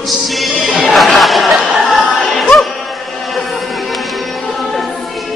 I take.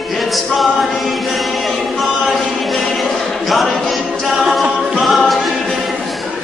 It's Friday, Friday, gotta get down Friday.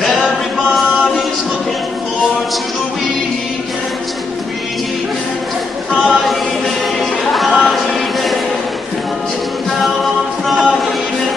Everybody's looking forward to the weekend, weekend, Friday, Friday. On Friday.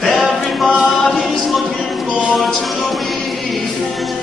Everybody's looking forward to the weekend.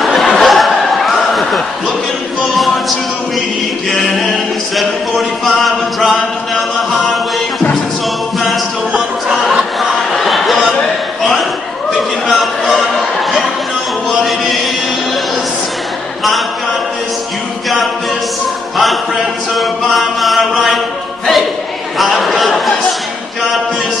My friends are by my right. Hey, I've got this, got this.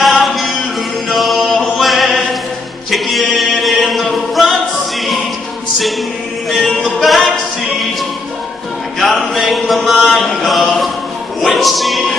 Now you know it. Kicking in the front seat, sitting in the back seat. I gotta make my mind up which seat.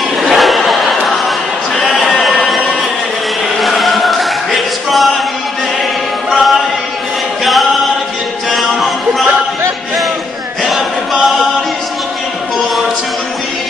Everybody's looking forward to the weekend,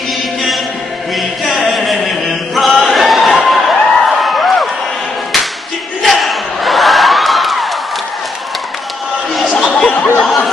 Yeah.